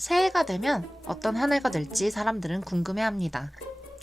새해가 되면 어떤 한 해가 될지 사람들은 궁금해합니다.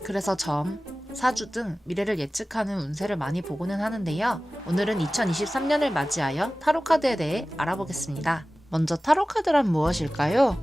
그래서 점, 사주 등 미래를 예측하는 운세를 많이 보고는 하는데요. 오늘은 2023년을 맞이하여 타로 카드에 대해 알아보겠습니다. 먼저 타로 카드란 무엇일까요?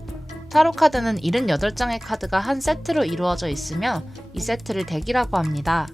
타로 카드는 78장의 카드가 한 세트로 이루어져 있으며 이 세트를 덱이라고 합니다.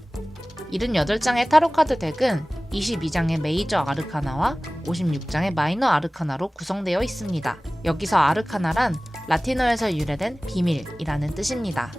78장의 타로 카드 덱은 22장의 메이저 아르카나와 56장의 마이너 아르카나로 구성되어 있습니다. 여기서 아르카나란 라틴어에서 유래된 비밀이라는 뜻입니다.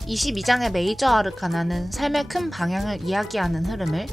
22장의 메이저 아르카나는 삶의 큰 방향을 이야기하는 흐름을,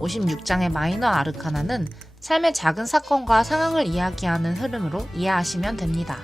56장의 마이너 아르카나는 삶의 작은 사건과 상황을 이야기하는 흐름으로 이해하시면 됩니다.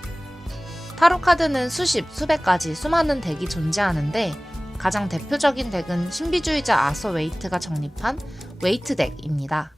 타로 카드는 수십, 수백 가지 수많은 덱이 존재하는데 가장 대표적인 덱은 신비주의자 아서 웨이트가 정립한 웨이트 덱입니다.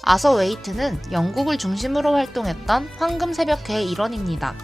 아서 웨이트는 영국을 중심으로 활동했던 황금 새벽회의 일원입니다.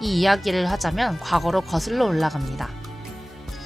이 이야기를 하자면 과거로 거슬러 올라갑니다.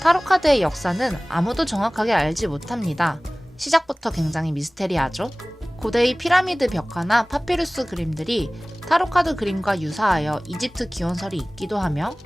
타로 카드의 역사는 아무도 정확하게 알지 못합니다. 시작부터 굉장히 미스테리하죠? 고대의 피라미드 벽화나 파피루스 그림들이 타로 카드 그림과 유사하여 이집트 기원설이 있기도 하며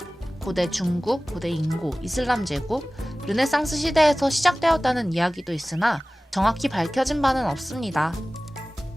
고대 중국, 고대 인고, 이슬람 제국, 르네상스 시대에서 시작되었다는 이야기도 있으나 정확히 밝혀진 바는 없습니다.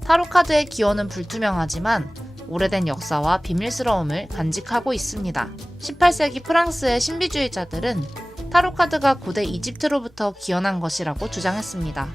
타로 카드의 기원은 불투명하지만 오래된 역사와 비밀스러움을 간직하고 있습니다. 18세기 프랑스의 신비주의자들은 타로 카드가 고대 이집트로부터 기원한 것이라고 주장했습니다.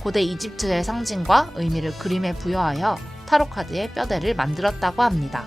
고대 이집트의 상징과 의미를 그림에 부여하여 타로 카드의 뼈대를 만들었다고 합니다.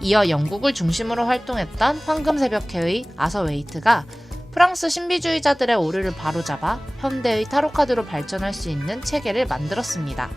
이어 영국을 중심으로 활동했던 황금새벽회의 아서 웨이트가 프랑스 신비주의자들의 오류를 바로잡아 현대의 타로 카드로 발전할 수 있는 체계를 만들었습니다.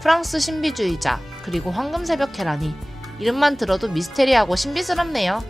프랑스 신비주의자 그리고 황금새벽회라니 이름만 들어도 미스테리하고 신비스럽네요.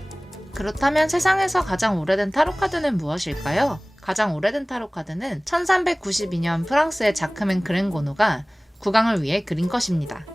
그렇다면 세상에서 가장 오래된 타로 카드는 무엇일까요? 가장 오래된 타로 카드는 1392년 프랑스의 자크멘 그랭고누가 국왕을 위해 그린 것입니다.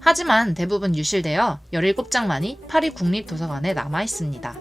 하지만 대부분 유실되어 17장만이 파리 국립도서관에 남아 있습니다.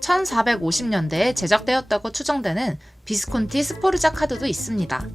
1450년대에 제작되었다고 추정되는 비스콘티 스포르자 카드도 있습니다.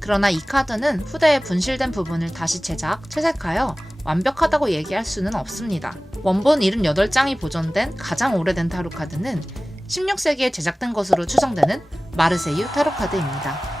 그러나 이 카드는 후대에 분실된 부분을 다시 제작, 채색하여 완벽하다고 얘기할 수는 없습니다. 원본 78장이 보존된 가장 오래된 타로 카드는 16세기에 제작된 것으로 추정되는 마르세유 타로 카드입니다.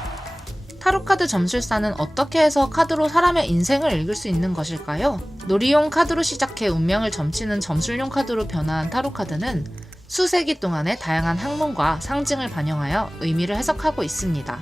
타로 카드 점술사는 어떻게 해서 카드로 사람의 인생을 읽을 수 있는 것일까요? 놀이용 카드로 시작해 운명을 점치는 점술용 카드로 변화한 타로 카드는 수세기 동안의 다양한 학문과 상징을 반영하여 의미를 해석하고 있습니다.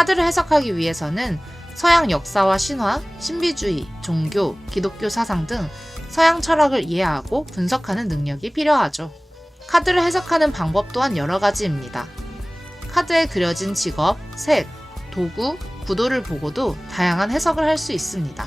카드를 해석하기 위해서는 서양 역사와 신화, 신비주의, 종교, 기독교 사상 등 서양 철학을 이해하고 분석하는 능력이 필요하죠. 카드를 해석하는 방법 또한 여러 가지입니다. 카드에 그려진 직업, 색, 도구, 구도를 보고도 다양한 해석을 할 수 있습니다.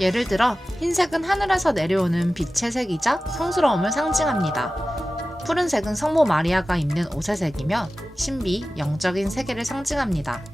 예를 들어 흰색은 하늘에서 내려오는 빛의 색이자 성스러움을 상징합니다. 푸른색은 성모 마리아가 입는 옷의 색이며 신비, 영적인 세계를 상징합니다.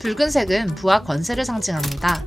붉은색은 부와 권세를 상징합니다.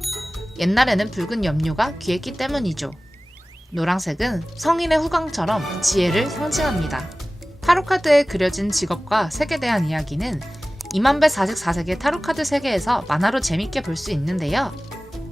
옛날에는 붉은 염료가 귀했기 때문이죠. 노란색은 성인의 후광처럼 지혜를 상징합니다. 타로카드에 그려진 직업과 색에 대한 이야기는 이만배 44색의 타로카드 세계에서 만화로 재밌게 볼 수 있는데요.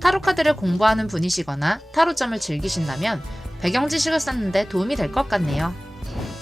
타로카드를 공부하는 분이시거나 타로점을 즐기신다면 배경 지식을 쌓는데 도움이 될 것 같네요.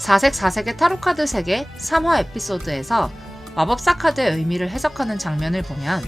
4색 4색의 타로카드 세계 3화 에피소드에서 마법사 카드의 의미를 해석하는 장면을 보면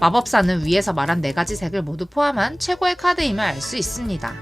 마법사는 위에서 말한 네 가지 색을 모두 포함한 최고의 카드임을 알 수 있습니다.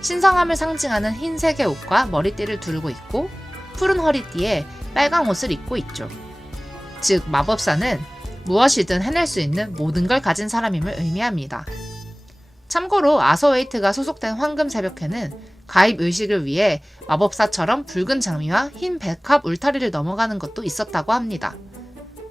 신성함을 상징하는 흰색의 옷과 머리띠를 두르고 있고 푸른 허리띠에 빨강 옷을 입고 있죠. 즉 마법사는 무엇이든 해낼 수 있는 모든 걸 가진 사람임을 의미합니다. 참고로 아서웨이트가 소속된 황금 새벽회는 가입 의식을 위해 마법사처럼 붉은 장미와 흰 백합 울타리를 넘어가는 것도 있었다고 합니다.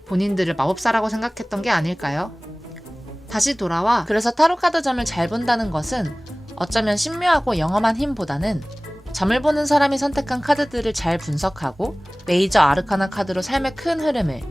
본인들을 마법사라고 생각했던 게 아닐까요? 다시 돌아와 그래서 타로카드점을 잘 본다는 것은 어쩌면 신묘하고 영험한 힘보다는 점을 보는 사람이 선택한 카드들을 잘 분석하고 메이저 아르카나 카드로 삶의 큰 흐름을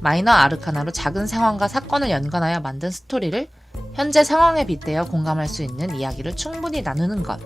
마이너 아르카나로 작은 상황과 사건을 연관하여 만든 스토리를 현재 상황에 빗대어 공감할 수 있는 이야기를 충분히 나누는 것.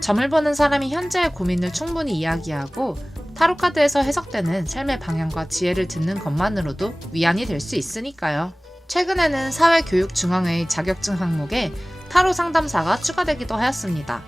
점을 보는 사람이 현재의 고민을 충분히 이야기하고 타로카드에서 해석되는 삶의 방향과 지혜를 듣는 것만으로도 위안이 될 수 있으니까요. 최근에는 사회교육중앙회의 자격증 항목에 타로 상담사가 추가되기도 하였습니다.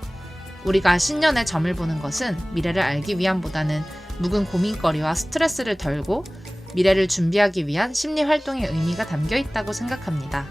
우리가 신년에 점을 보는 것은 미래를 알기 위함보다는 묵은 고민거리와 스트레스를 덜고 미래를 준비하기 위한 심리 활동의 의미가 담겨 있다고 생각합니다.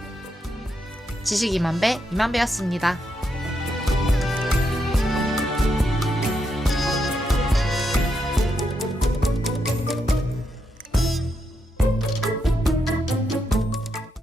지식 이만배 이만배였습니다.